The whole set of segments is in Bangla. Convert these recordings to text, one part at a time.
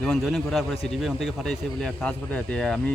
যেমন জয়েনিং করার পরে সিটিভি ওখান থেকে ফাটাইছে বলে কাজ করে আমি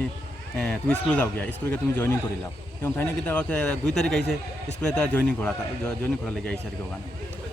তুমি স্কুলে যাও গিয়া। স্কুলে গিয়ে তুমি জয়েনিং করিলাম এবং তাই নাকি তার দুই তারিখ আইছে স্কুলে তার জয়েনিং করা জয়েনিং করার লেগে আইছে আর কি ওখানে।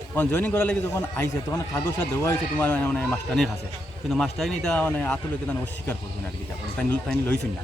তখন জয়েনিং করার লেগে যখন আইসে তখন কাগজটা দেওয়া হয়েছে তোমার মানে- মানে মাস্টারনির কাছে। কিন্তু মাস্টারনি এটা মানে আতলে তার অস্বীকার করবেন আর কি তাই তাই লইছেন না।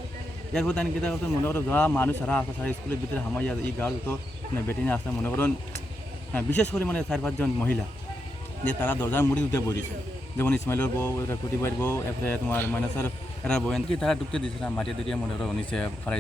এরপর তাই কিতা করতেন মনে করো যা মানুষ সারা আছে সারা স্কুলের ভিতরে হামাইয়া এই গার্ল তো মানে বেটিনে আসতে মনে করেন হ্যাঁ, বিশেষ করে মানে চার পাঁচজন মহিলা যে তারা দরজার মুড়ি উঠে বইছে। যেমন ইসমাইলের বউ এরা কুটিবাইর বউ এরপরে তোমার মাইনাসার এরা বউ এনকি তারা ঢুকতে দিয়েছিল মাটিয়ে দিয়ে মনে করো নিচে ফারাই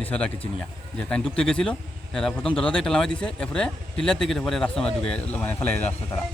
নিচে রাখি চিনিয়া যে তাই ঢুকতে গেছিল তারা প্রথম দরজাতে টেলামাই দিছে এরপরে টিল্লার থেকে এরপরে রাস্তা মানে ঢুকে মানে ফেলাই রাস্তা তারা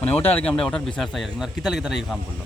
মানে ওটা আর কি আমরা ওটার বিচার চাই আর কি কিতা লাগে তারা এই কাম করল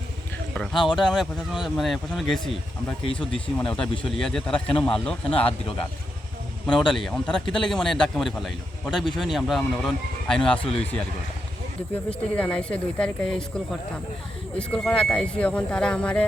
হ্যাঁ ওটা আমরা প্রশাসন মানে প্রশাসনে গেছি, আমরা কেসও দিছি মানে ওটা বিষয় লিয়া যে তারা কেন মারলো কেন হাত দিল, গাত। মানে ওটা লিয়া তারা কিতা লেগে মানে ডাক্কা মারি ফেলাইলো ওটার বিষয় নিয়ে আমরা মানে করেন আইনের আশ্রয় লইছি আর কি ওটা ডিপি অফিস থেকে জানাইছে, দুই তারিখে স্কুল করতাম। স্কুল করাত আইসি এখন তারা আমারে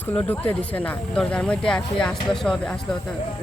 স্কুলে ঢুকতে দিছে না। দরজার মধ্যে আসি আসলো সব, আসলো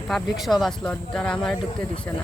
পাবলিক সব আসলো, তারা আমার ঢুকতে দিছে না।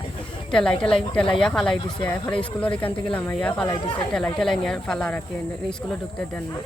টেলাই টেলাই টেলাইয়া ফালাই দিছে। এরপরে স্কুলের এখান থেকে লামাইয়া ফালাই দিছে। টেলাই টেলাই নিয়ে ফালা রাখি স্কুলে ঢুকতে দেন না।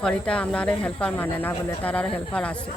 খরিতা আপনার হেল্পার মানে না বলে তার আর হেল্পার আছে।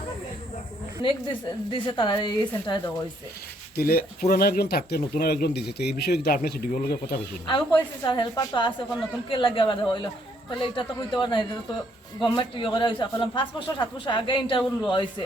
দিছে- দিছে তারা এই সেন্টারে দেওয়া হয়েছে তাহলে পুরানো একজন থাকতে নতুন আর একজন দিছে। তো এই বিষয়ে কিন্তু আপনি সিডিপিওর লোকের কথা বলছেন। আমি কইছি স্যার হেল্পার তো আছে এখন নতুন কে লাগে আবার হইল? তাহলে এটা তো হইতে পারে এটা তো গভর্নমেন্ট ইয়ে করা হয়েছে। এখন পাঁচ বছর সাত বছর আগে ইন্টারভিউ লওয়া হয়েছে।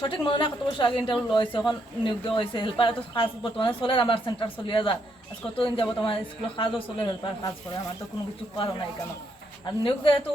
সঠিক মনে না কত বছর আগে ইন্টারভিউ লওয়া হয়েছে এখন নিয়োগ দেওয়া হয়েছে। হেল্পার তো কাজ বর্তমানে চলে আমার সেন্টার চলিয়া যায়। আজ কতদিন যাব তোমার স্কুলের কাজও চলে হেল্পার কাজ করে। আমার তো কোনো কিছু পারো নাই কেন? আর নিয়োগ দেয় তো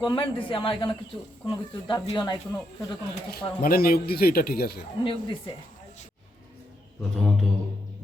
গভর্নমেন্ট দিছে আমার এখানে কিছু কোনো কিছু দাবিও নাই কোনো সেটা কোনো কিছু পারো মানে নিয়োগ দিছে এটা ঠিক আছে। নিয়োগ দিছে। প্রথমত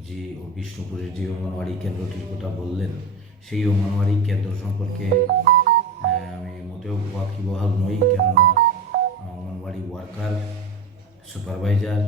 যে বিষ্ণুপুরের যে অঙ্গনওয়াড়ি কেন্দ্রটির কথা বললেন, সেই অঙ্গনওয়াড়ি কেন্দ্র সম্পর্কে আমি মোটেও ওয়াকিবহাল নই, কেননা অঙ্গনওয়াড়ি ওয়ার্কার, সুপারভাইজার,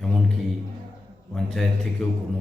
এমনকি পঞ্চায়েত থেকেও কোনো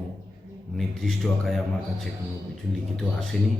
নির্দিষ্ট আকারে আমার কাছে কোনো কিছু লিখিত আসেনি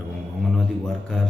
এবং অঙ্গনওয়াড়ি ওয়ার্কার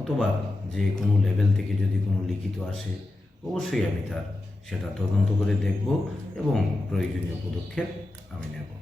অথবা যে কোনো লেভেল থেকে যদি কোনো লিখিত আসে, অবশ্যই আমি তার সেটা তদন্ত করে দেখব এবং প্রয়োজনীয় পদক্ষেপ আমি নেব।